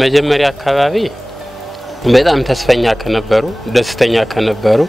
መጀመሪያ አካባቢ በጣም ተስፈኛ ከነበሩ ደስተኛ ከነበሩ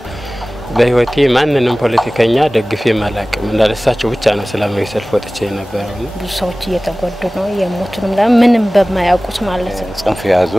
በህይወቴ ማንንም ፖለቲከኛ ደግፌ አላቅም እንዳለሳቸው ብቻ ነው ሰላማዊ ሰልፍ ወጥቼ የነበረው ብዙ ሰዎች እየተጎዱ ነው የሞቱንም ምንም በማያውቁት ማለት ነው። ጽንፍ የያዙ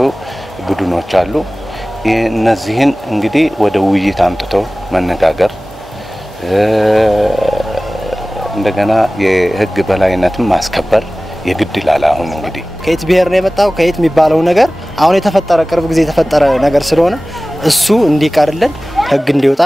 ቡድኖች አሉ። እነዚህን እንግዲህ ወደ ውይይት አምጥቶ መነጋገር እንደገና የህግ በላይነትን ማስከበር የግድ ይላል። አሁን እንግዲህ ከየት ብሔር ነው የመጣው ከየት የሚባለው ነገር አሁን የተፈጠረ ቅርብ ጊዜ የተፈጠረ ነገር ስለሆነ እሱ እንዲቀርልን ህግ እንዲወጣ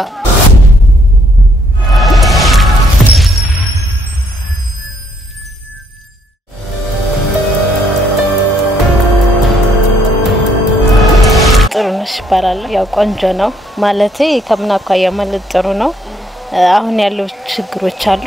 ጥሩነሽ ይባላል። ያው ቆንጆ ነው ማለት ከምን አኳያ ማለት ጥሩ ነው። አሁን ያለው ችግሮች አሉ።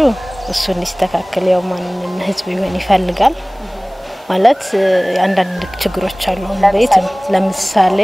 እሱ እንዲስተካከል ያው ማንም ህዝብ ቢሆን ይፈልጋል። ማለት አንዳንድ ችግሮች አሉ። ቤት ለምሳሌ?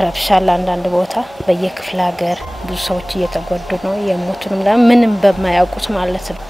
ረብሻ ለአንዳንድ ቦታ በየክፍለ ሀገር ብዙ ሰዎች እየተጎዱ ነው። የሞቱንም ለምን ምንም በማያውቁት ማለት ነው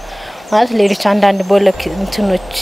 ማለት ሌሎች አንዳንድ ቦለክ እንትኖች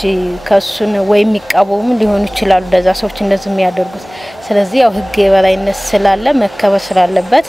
ከሱን ወይ የሚቃወሙ ሊሆኑ ይችላሉ። እንደዛ ሰዎች እንደዚህ የሚያደርጉት ስለዚህ ያው ህግ የበላይነት ስላለ መከበር ስላለበት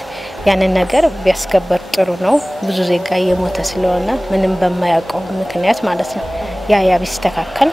ያንን ነገር ቢያስከበር ጥሩ ነው። ብዙ ዜጋ እየሞተ ስለሆነ ምንም በማያውቀው ምክንያት ማለት ነው። ያ ያ ቢስተካከል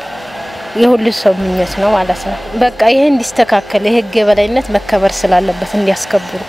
የሁሉ ሰው ምኞት ነው ማለት ነው። በቃ ይሄ እንዲስተካከል የህግ የበላይነት መከበር ስላለበት እንዲያስከብሩ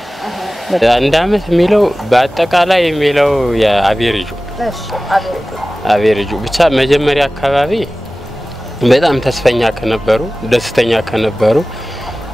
አንድ አመት የሚለው በአጠቃላይ የሚለው የአቬሬጁ አቬሬጁ ብቻ መጀመሪያ አካባቢ በጣም ተስፈኛ ከነበሩ ደስተኛ ከነበሩ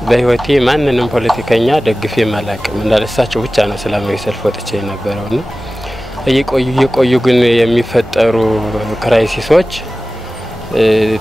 በህይወቴ ማንንም ፖለቲከኛ ደግፌ አላቅም። እንዳለሳቸው ብቻ ነው ሰላማዊ ሰልፍ ወጥቼ የነበረው። እና እየቆዩ እየቆዩ ግን የሚፈጠሩ crisis ኦች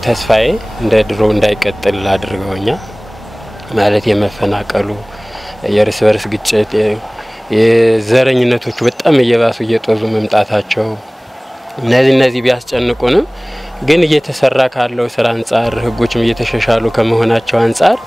ተስፋዬ እንደ ድሮ እንዳይቀጥል አድርገውኛል። ማለት የመፈናቀሉ፣ የእርስ በርስ ግጭት፣ የዘረኝነቶቹ በጣም እየባሱ እየጦዙ መምጣታቸው እነዚህ እነዚህ ቢያስጨንቁንም ግን እየተሰራ ካለው ስራ አንጻር ህጎችም እየተሻሻሉ ከመሆናቸው አንጻር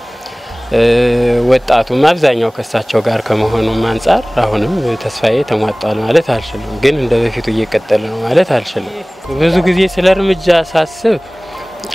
ወጣቱም አብዛኛው ከሳቸው ጋር ከመሆኑም አንጻር አሁንም ተስፋዬ ተሟጧል ማለት አልችልም። ግን እንደ በፊቱ እየቀጠለ ነው ማለት አልችልም። ብዙ ጊዜ ስለ እርምጃ ሳስብ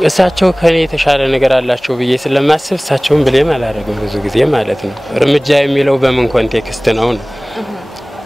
እሳቸው ከኔ የተሻለ ነገር አላቸው ብዬ ስለማስብ እሳቸውን blame አላደርግም ብዙ ጊዜ ማለት ነው። እርምጃ የሚለው በምን context ነው ነው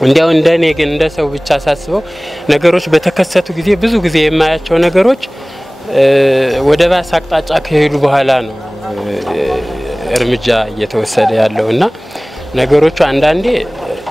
እንዲያው እንደ እኔ ግን እንደ ሰው ብቻ ሳስበው ነገሮች በተከሰቱ ጊዜ ብዙ ጊዜ የማያቸው ነገሮች ወደ ባስ አቅጣጫ ከሄዱ በኋላ ነው እርምጃ እየተወሰደ ያለው እና ነገሮቹ አንዳንዴ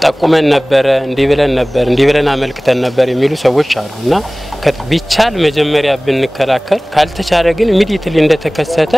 ጠቁመን ነበረ፣ እንዲህ ብለን ነበር፣ እንዲህ ብለን አመልክተን ነበር የሚሉ ሰዎች አሉ እና ቢቻል መጀመሪያ ብንከላከል፣ ካልተቻለ ግን ኢሚዲየትሊ እንደተከሰተ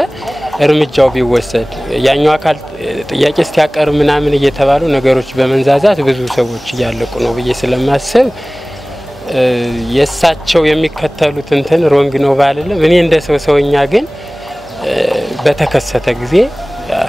እርምጃው ቢወሰድ ያኛው አካል ጥያቄ እስቲያቀርብ ምናምን እየተባሉ ነገሮች በመንዛዛት ብዙ ሰዎች እያለቁ ነው ብዬ ስለማስብ የእሳቸው የሚከተሉት እንትን ሮንግ ነው ባልልም እኔ እንደ ሰው ሰውኛ ግን በተከሰተ ጊዜ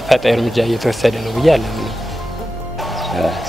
ፈጣን እርምጃ እየተወሰደ ነው ብዬ አላምንም።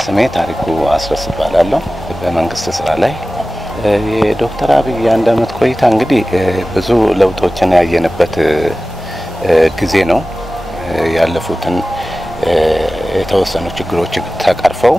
ስሜ ታሪኩ አስረስ እባላለሁ። በመንግስት ስራ ላይ የዶክተር አብይ አንድ አመት ቆይታ እንግዲህ ብዙ ለውጦችን ያየንበት ጊዜ ነው። ያለፉትን የተወሰኑ ችግሮች ተቀርፈው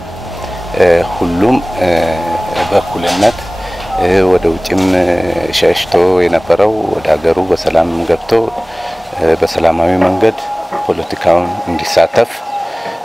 ሁሉም በእኩልነት ወደ ውጭም ሸሽቶ የነበረው ወደ ሀገሩ በሰላም ገብቶ በሰላማዊ መንገድ ፖለቲካውን እንዲሳተፍ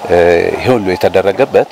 ይህ ሁሉ የተደረገበት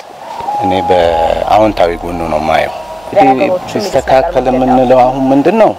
እኔ በአዎንታዊ ጎኑ ነው ማየው። እንግዲህ ቢስተካከል የምንለው አሁን ምንድን ነው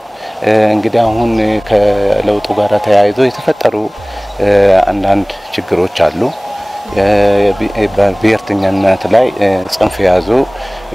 እንግዲህ አሁን ከለውጡ ጋር ተያይዞ የተፈጠሩ አንዳንድ ችግሮች አሉ። በብሔርተኛነት ላይ ጽንፍ የያዙ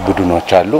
ቡድኖች አሉ።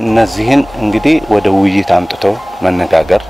እነዚህን እንግዲህ ወደ ውይይት አምጥቶ መነጋገር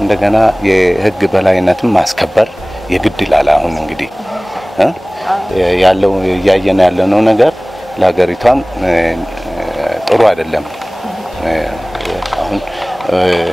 እንደገና የህግ በላይነትን ማስከበር የግድ ይላል። አሁን እንግዲህ ያለው እያየን ያለነው ነገር ለሀገሪቷም ጥሩ አይደለም። አሁን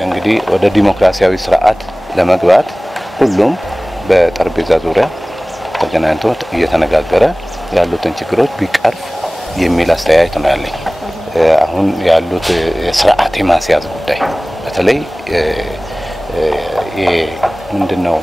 እንግዲህ ወደ ዲሞክራሲያዊ ስርዓት ለመግባት ሁሉም በጠረጴዛ ዙሪያ ተገናኝቶ እየተነጋገረ ያሉትን ችግሮች ቢቀርፍ የሚል አስተያየት ነው ያለኝ። አሁን ያሉት ስርዓት የማስያዝ ጉዳይ በተለይ ይሄ ምንድነው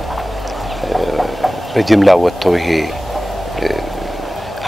በጅምላ ወጥቶ ይሄ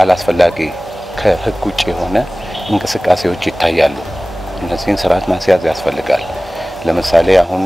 አላስፈላጊ ከህግ ውጭ የሆነ እንቅስቃሴዎች ይታያሉ። እነዚህን ስርዓት ማስያዝ ያስፈልጋል። ለምሳሌ አሁን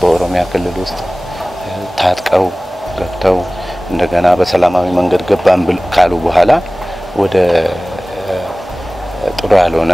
በኦሮሚያ ክልል ውስጥ ታጥቀው ገብተው እንደገና በሰላማዊ መንገድ ገባን ካሉ በኋላ ወደ ጥሩ ያልሆነ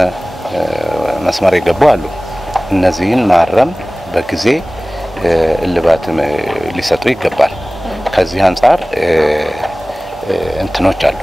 መስመር የገቡ አሉ። እነዚህን ማረም በጊዜ እልባት ሊሰጡ ይገባል። ከዚህ አንጻር እንትኖች አሉ፣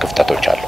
ክፍተቶች አሉ።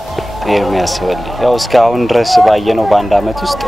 ኤርሚያስ በልኝ ያው እስካሁን ድረስ ባየነው በአንድ አመት ውስጥ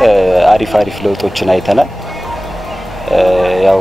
አሪፍ አሪፍ ለውጦችን አይተናል። ያው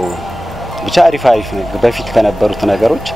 ብቻ አሪፍ አሪፍ በፊት ከነበሩት ነገሮች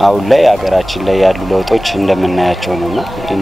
አሁን ላይ ሀገራችን ላይ ያሉ ለውጦች እንደምናያቸው ነውና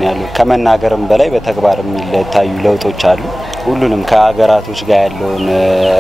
ያሉ ከመናገርም በላይ በተግባር የሚታዩ ለውጦች አሉ። ሁሉንም ከሀገራቶች ጋር ያለውን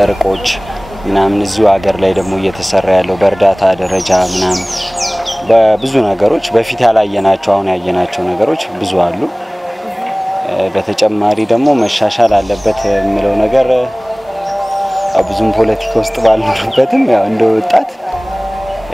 እርቆች ምናምን እዚሁ ሀገር ላይ ደግሞ እየተሰራ ያለው በእርዳታ ደረጃ ምናምን በብዙ ነገሮች በፊት ያላየናቸው አሁን ያየናቸው ነገሮች ብዙ አሉ። በተጨማሪ ደግሞ መሻሻል አለበት የምለው ነገር ብዙም ፖለቲካ ውስጥ ባልኖርበትም ያው እንደ ወጣት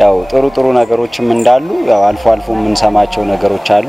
ያው ጥሩ ጥሩ ነገሮችም እንዳሉ ያው አልፎ አልፎ የምንሰማቸው ነገሮች አሉ።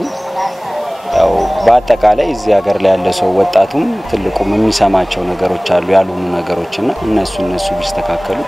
በአጠቃላይ እዚህ ሀገር ላይ ያለ ሰው ወጣቱም ትልቁም የሚሰማቸው ነገሮች አሉ ያልሆኑ ነገሮችና እነሱ እነሱ ቢስተካከሉ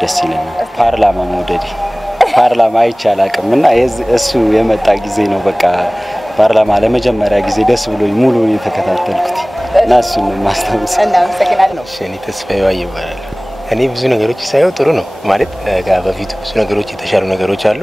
ደስ ይለናል። ፓርላማ መውደዴ ፓርላማ አይቼ አላቅም እና እሱ የመጣ ጊዜ ነው በቃ ፓርላማ ለመጀመሪያ ጊዜ ደስ ብሎኝ ሙሉን የተከታተልኩት እና እሱን ነው ማስታወስ። እኔ ተስፋዬ ዋዬ ይባላል። እኔ ብዙ ነገሮች ሳየው ጥሩ ነው ማለት በፊቱ ብዙ ነገሮች የተሻሉ ነገሮች አሉ።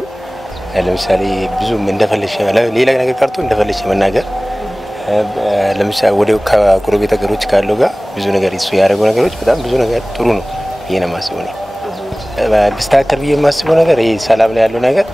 ለምሳሌ ብዙ እንደፈለሽ ሌላ ነገር ቀርቶ እንደፈለሽ መናገር ለምሳሌ ወደ ከጎረቤት ሀገሮች ካለው ጋር ብዙ ነገር እሱ ያደረገው ነገሮች በጣም ብዙ ነገር ጥሩ ነው ብዬ ነው የማስበው። እኔ ቢስተካከል ብዬ የማስበው ነገር ይሄ ሰላም ላይ ያለው ነገር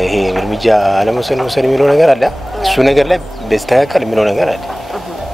ይሄ እርምጃ አለመውሰድ መውሰድ የሚለው ነገር አለ። እሱ ነገር ላይ ቢስተካከል የሚለው ነገር አለ።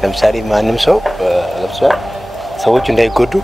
ለምሳሌ ማንም ሰው ገብቷል ሰዎች እንዳይጎዱ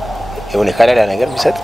የሆነ ከሌላ ነገር ቢሰጥ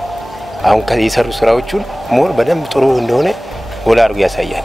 አሁን የሰሩ ስራዎቹን more በደንብ ጥሩ እንደሆነ ጎላ አድርጎ ያሳያል።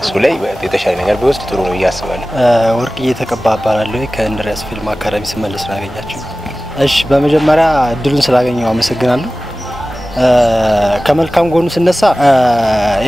እሱ ላይ የተሻለ ነገር ቢወስድ ጥሩ ነው ብዬ አስባለሁ። ወርቅ እየተቀባ እባላለሁ ከእንድሪያስ ፊልም አካዳሚ ስመለስ ነው ያገኛችሁ። እሺ፣ በመጀመሪያ እድሉን ስላገኘው አመሰግናለሁ። ከመልካም ጎኑ ስነሳ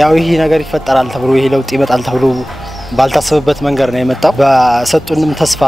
ያው ይህ ነገር ይፈጠራል ተብሎ ይሄ ለውጥ ይመጣል ተብሎ ባልታሰበበት መንገድ ነው የመጣው። በሰጡንም ተስፋ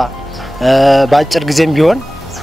በአጭር ጊዜም ቢሆን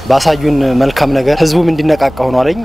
ባሳዩን መልካም ነገር ህዝቡም እንዲነቃቃ ሆኗለኝ።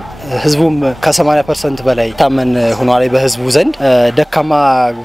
ህዝቡም ከ80 percent በላይ ታመን ሆኗለኝ በህዝቡ ዘንድ። ደካማ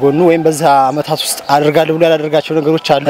ጎኑ ወይም በዛ አመታት ውስጥ አደርጋለሁ ብሎ ያላደርጋቸው ነገሮች አሉ።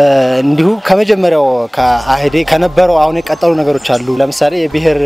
እንዲሁ ከመጀመሪያው ከአህዴ ከነበረው አሁን የቀጠሉ ነገሮች አሉ። ለምሳሌ የብሔር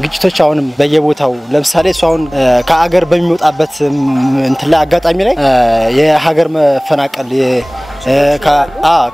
ግጭቶች አሁንም በየቦታው ለምሳሌ እሱ አሁን ከአገር በሚወጣበት እንትን ላይ አጋጣሚ ላይ የሀገር መፈናቀል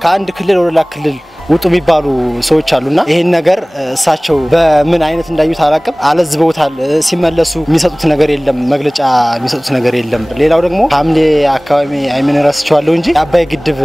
ከአንድ ክልል ወደ ሌላ ክልል ውጡ የሚባሉ ሰዎች አሉና ይህን ነገር እሳቸው በምን አይነት እንዳዩት አላቅም፣ አለዝበውታል። ሲመለሱ የሚሰጡት ነገር የለም፣ መግለጫ የሚሰጡት ነገር የለም። ሌላው ደግሞ ሐምሌ አካባቢ አይምን ረስቸዋለሁ እንጂ የአባይ ግድብ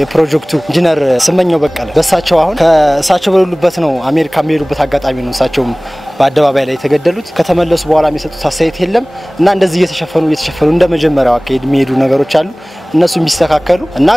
የፕሮጀክቱ ኢንጂነር ስመኘው በቀለ በእሳቸው አሁን ከእሳቸው በሌሉበት ነው አሜሪካ የሚሄዱበት አጋጣሚ ነው እሳቸውም በአደባባይ ላይ የተገደሉት። ከተመለሱ በኋላ የሚሰጡት አስተያየት የለም እና እንደዚህ እየተሸፈኑ እየተሸፈኑ እንደ መጀመሪያው አካሄድ የሚሄዱ ነገሮች አሉ። እነሱ ቢስተካከሉ እና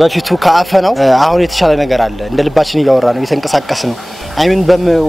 በፊቱ ከአፈናው አሁን የተሻለ ነገር አለ። እንደ ልባችን እያወራ ነው፣ እየተንቀሳቀስ ነው። አይምን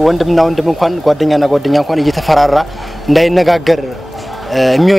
ወንድምና ወንድም እንኳን ጓደኛና ጓደኛ እንኳን እየተፈራራ እንዳይነጋገር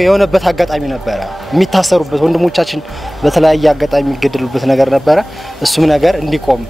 የሆነበት አጋጣሚ ነበረ። የሚታሰሩበት ወንድሞቻችን በተለያየ አጋጣሚ የሚገደሉበት ነገር ነበረ። እሱም ነገር እንዲቆም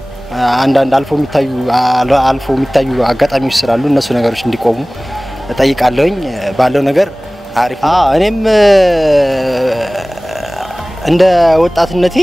አንዳንድ አልፎ የሚታዩ አልፎ የሚታዩ አጋጣሚዎች ስላሉ እነሱ ነገሮች እንዲቆሙ እጠይቃለሁኝ። ባለው ነገር አሪፍ እኔም እንደ ወጣትነቴ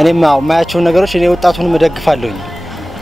እኔም የማያቸውን ነገሮች እኔ ወጣቱንም እደግፋለሁኝ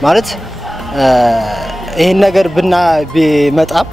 ማለት ይህን ነገር ብና ቢመጣም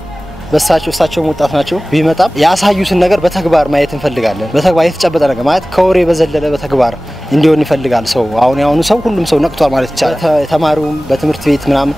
በሳቸው እሳቸውም ወጣት ናቸው። ቢመጣም ያሳዩትን ነገር በተግባር ማየት እንፈልጋለን። በተግባር የተጨበጠ ነገር ማለት ከወሬ በዘለለ በተግባር እንዲሆን ይፈልጋል ሰው። አሁን ያሁኑ ሰው ሁሉም ሰው ነቅቷል ማለት ይቻላል። ተማሪውም በትምህርት ቤት ምናምን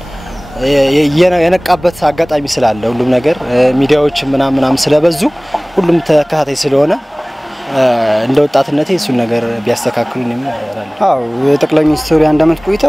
የነቃበት አጋጣሚ ስላለ ሁሉም ነገር ሚዲያዎች ምናምን ምናምን ስለበዙ ሁሉም ተከታታይ ስለሆነ እንደ ወጣትነቴ እሱን ነገር ቢያስተካክሉ እላለሁ። አዎ የጠቅላይ ሚኒስትሩ የአንድ አመት ቆይታ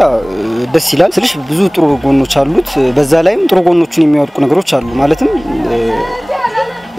ደስ ይላል ስልሽ ብዙ ጥሩ ጎኖች አሉት። በዛ ላይም ጥሩ ጎኖቹን የሚያወድቁ ነገሮች አሉ። ማለትም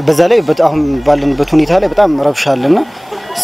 በዛ ላይ አሁን ባለንበት ሁኔታ ላይ በጣም ረብሻ አለና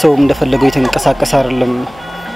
ሰው እንደፈለገው የተንቀሳቀስ አይደለም።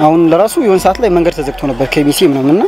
አሁን ለራሱ የሆነ ሰዓት ላይ መንገድ ተዘግቶ ነበር ከሚሴ ምናምንና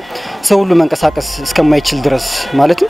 ሰው ሁሉ መንቀሳቀስ እስከማይችል ድረስ ማለትም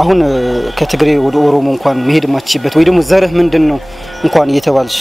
አሁን ከትግሬ ወደ ኦሮሞ እንኳን መሄድ ማችበት ወይ ደግሞ ዘርህ ምንድን ነው እንኳን እየተባልሽ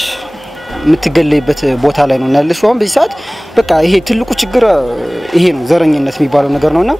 የምትገለይበት ቦታ ላይ ነው ያለሽው። አሁን በዚህ ሰዓት በቃ ይሄ ትልቁ ችግር ይሄ ነው፣ ዘረኝነት የሚባለው ነገር ነውና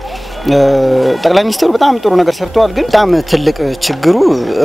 ጠቅላይ ሚኒስትሩ በጣም ጥሩ ነገር ሰርተዋል። ግን በጣም ትልቅ ችግሩ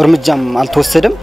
እርምጃም አልተወሰደም።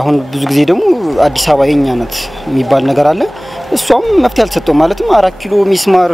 አሁን ብዙ ጊዜ ደግሞ አዲስ አበባ የኛ ናት የሚባል ነገር አለ። እሷም መፍትሄ አልተሰጠው። ማለትም አራት ኪሎ ሚስማር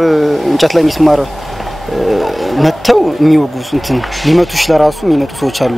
እንጨት ላይ ሚስማር መጥተው የሚወጉ እንትን ሊመቱሽ ለራሱ የሚመጡ ሰዎች አሉ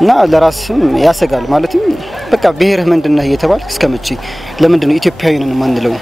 እና ለራስም ያሰጋል። ማለትም በቃ ብሔርህ ምንድን ነህ እየተባል እስከ መቼ ለምንድን ነው ኢትዮጵያዊ ነን የማንለው?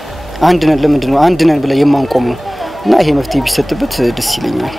አንድ ነን ለምንድን ነው አንድ ነን ብለን የማንቆም ነው? እና ይሄ መፍትሄ ቢሰጥበት ደስ ይለኛል።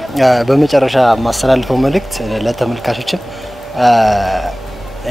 በመጨረሻ የማስተላልፈው መልእክት ለተመልካቾችም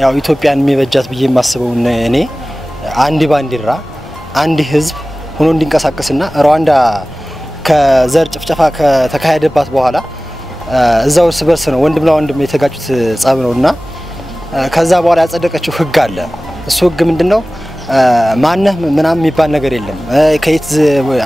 ያው ኢትዮጵያን የሚበጃት ብዬ የማስበው እኔ አንድ ባንዲራ አንድ ህዝብ ሆኖ እንዲንቀሳቀስና ሩዋንዳ ከዘር ጭፍጨፋ ከተካሄደባት በኋላ እዛው እርስ በርስ ነው ወንድም ለወንድም የተጋጩት ጸብ ነው እና ከዛ በኋላ ያጸደቀችው ህግ አለ። እሱ ህግ ምንድን ነው? ማነህ ምናምን የሚባል ነገር የለም። ከየት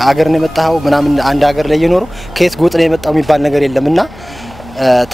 አገር ነው የመጣኸው ምናምን አንድ ሀገር ላይ እየኖሩ ከየት ጎጥ ነው የመጣው የሚባል ነገር የለም እና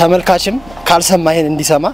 ተመልካችም ካልሰማ ይሄን እንዲሰማ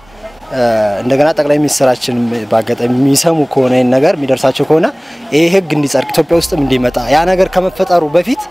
እንደገና ጠቅላይ ሚኒስትራችን በአጋጣሚ የሚሰሙ ከሆነ ይህን ነገር የሚደርሳቸው ከሆነ ይህ ህግ እንዲጸድቅ ኢትዮጵያ ውስጥም እንዲመጣ ያ ነገር ከመፈጠሩ በፊት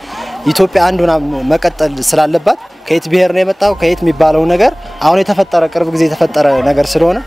ኢትዮጵያ አንድ ሆና መቀጠል ስላለባት ከየት ብሔር ነው የመጣው ከየት የሚባለው ነገር አሁን የተፈጠረ ቅርብ ጊዜ የተፈጠረ ነገር ስለሆነ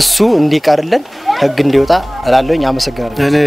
እሱ እንዲቀርልን ህግ እንዲወጣ እላለሁኝ። አመሰግናለሁ። እኔ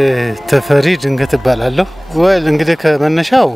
ተፈሪ ድንገት እባላለሁ። ወል እንግዲህ ከመነሻው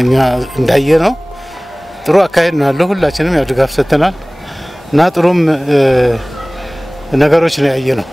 እኛ እንዳየ ነው ጥሩ አካሄድ ነው ያለው። ሁላችንም ያው ድጋፍ ሰጥተናል እና ጥሩም ነገሮች ነው ያየ ነው።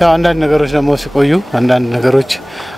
ያው አንዳንድ ነገሮች ደግሞ ሲቆዩ አንዳንድ ነገሮች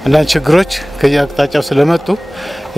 አንዳንድ ችግሮች ከየአቅጣጫው ስለመጡ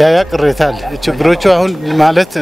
ያ ያ ቅሬታ አለ። ችግሮቹ አሁን ማለት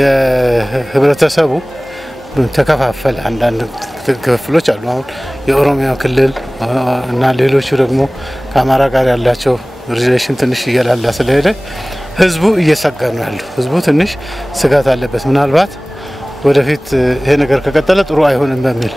የህብረተሰቡ ተከፋፈለ። አንዳንድ ክፍሎች አሉ። አሁን የኦሮሚያ ክልል እና ሌሎቹ ደግሞ ከአማራ ጋር ያላቸው relation ትንሽ እየላላ ስለሄደ ህዝቡ እየሰጋ ነው ያለው። ህዝቡ ትንሽ ስጋት አለበት። ምናልባት ወደፊት ይሄ ነገር ከቀጠለ ጥሩ አይሆንም በሚል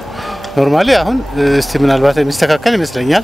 normally አሁን እስቲ ምናልባት የሚስተካከል ይመስለኛል።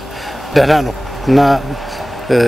ደህና ነው እና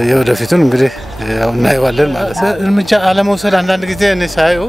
የወደፊቱን እንግዲህ እናየዋለን ማለት ነው። እርምጃ አለመውሰድ አንዳንድ ጊዜ እኔ ሳየው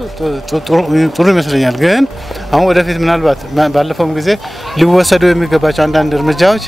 ጥሩ ይመስለኛል። ግን አሁን ወደፊት ምናልባት ባለፈውም ጊዜ ሊወሰዱ የሚገባቸው አንዳንድ እርምጃዎች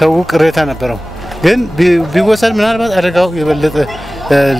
ሰው ቅሬታ ነበረው። ግን ቢወሰድ ምናልባት አደጋው የበለጠ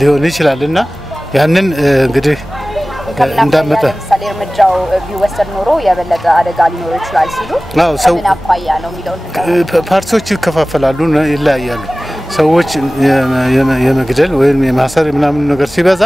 ሊሆን ይችላል እና ያንን እንግዲህ እንዳመጠ ለምሳሌ እርምጃው ቢወሰድ ኖሮ የበለጠ አደጋ ሊኖረው ይችላል ሲሉ ሰው አኳያ ነው የሚለውን ፓርቲዎች ይከፋፈላሉ፣ ይለያያሉ። ሰዎች የመግደል ወይም የማሰር ምናምን ነገር ሲበዛ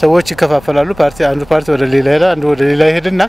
ሰዎች ይከፋፈላሉ። ፓርቲ አንዱ ፓርቲ ወደ ሌላ ሄዳ አንዱ ወደ ሌላ ይሄድና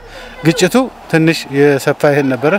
ግጭቱ ትንሽ የሰፋ ይሄድ ነበረ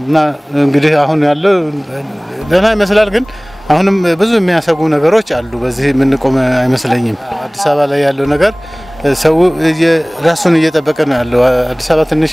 እና እንግዲህ አሁን ያለው ደህና ይመስላል። ግን አሁንም ብዙ የሚያሰጉ ነገሮች አሉ። በዚህ የምንቆም አይመስለኝም። አዲስ አበባ ላይ ያለው ነገር ሰው ራሱን እየጠበቀ ነው ያለው። አዲስ አበባ ትንሽ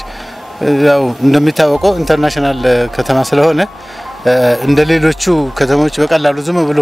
ያው እንደሚታወቀው international ከተማ ስለሆነ እንደ ሌሎቹ ከተሞች በቀላሉ ዝም ብሎ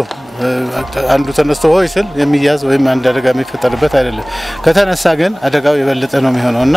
አንዱ ተነስቶ ሆይ ሲል የሚያዝ ወይም አንድ አደጋ የሚፈጠርበት አይደለም። ከተነሳ ግን አደጋው የበለጠ ነው የሚሆነው እና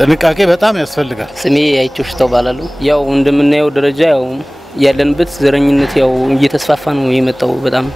ጥንቃቄ በጣም ያስፈልጋል። ስሜ አይቸው ሽታው እባላለሁ። ያው እንደምናየው ደረጃ ያው ያለንበት ዘረኝነት ያው እየተስፋፋ ነው የመጣው። በጣም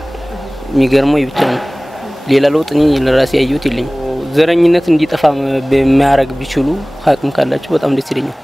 የሚገርመው ብቻ ነው። ሌላ ለውጥ እኔ ለራሴ ያየሁት የለኝም። ዘረኝነት እንዲጠፋ የሚያደርግ ቢችሉ አቅም ካላቸው በጣም ደስ ይለኛል።